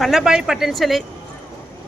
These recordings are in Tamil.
வல்லபாய் பட்டேல் சிலை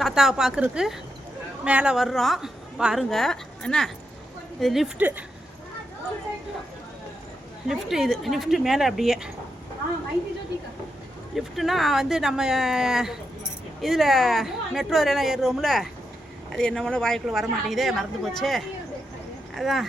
தாத்தாவை பார்க்குறதுக்கு மேலே வர்றோம். பாருங்க. என்ன? இது லிஃப்ட்டு லிஃப்ட்டு இது. லிஃப்ட்டு மேலே அப்படியே. லிஃப்ட்டுனா வந்து நம்ம இதில் மெட்ரோலாம் ஏறுறோம்ல அது என்னமோ வாய்க்குள்ளே வர மாட்டேங்குதே மறந்து போச்சு. அதான்.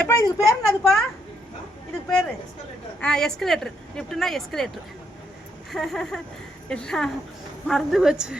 எப்பா இதுக்கு பேர் என்னதுப்பா? இதுக்கு பேர்? ஆ எஸ்கலேட்ரு லிஃப்ட்டுனா எஸ்கலேட்ரு எல்லாம் மறந்து போச்சு.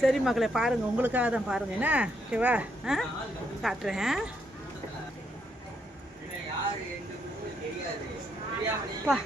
சரி மக்களை பாருங்கள் உங்களுக்காக தான் பாருங்கள் என்ன? ஓகேவா ஆ? காட்டுறேன். பா.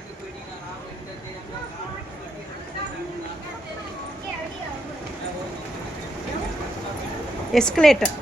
எஸ்கலேட்டர்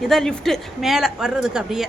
இதான் லிஃப்ட்டு மேலே வர்றதுக்கு அப்படியே.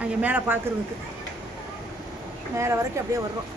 அங்கே மேலே பார்க்குறதுக்கு. மேலே வரைக்கும் அப்படியே வர்றோம்.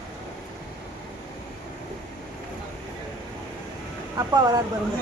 அப்பா வராது பாருங்க.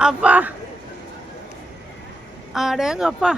அப்பா. அடேங்கப்பா.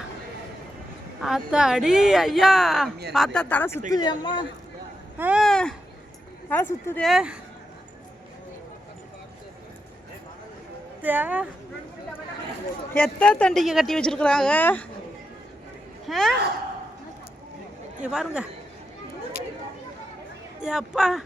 அத்தாடி ஐயா. பார்த்தா தலை சுத்துது அம்மா. ஆ தலை சுத்துதே. தே. எத்தனை தண்டிக்கு கட்டி வச்சிருக்கிறாங்க? ஆ? பாருங்க. அப்பா.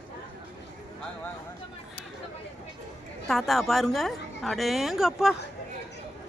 தாத்தா பாருங்க. அடேங்கப்பா.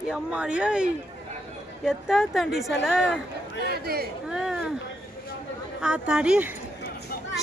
எம்மாடியா எத்தா தண்டி சிலை? ஆ. ஆத்தாடி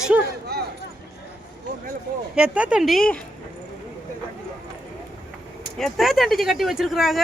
ஷூ. எத்தா தண்டி? கட்டி வச்சிருக்கிறாங்க?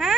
ஆ?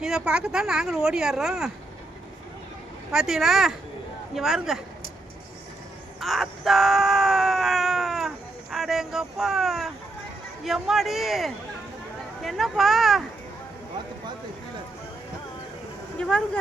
இதை பார்க்கத்தான் நாங்களும் ஓடியாடுறோம். பார்த்தீங்களா? இங்கே வாருங்க அத்தா! அடேங்கப்பா! எம்மாடி? என்னப்பா இங்க பாருங்க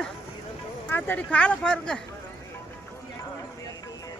தடி காலை பாருங்க.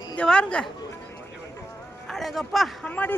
இங்கே பாருங்க அடேங்கப்பா அம்மாடி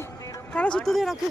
தலை சுத்துது எனக்கு.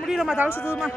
முடியலம்மா தலை சுற்றுதுமா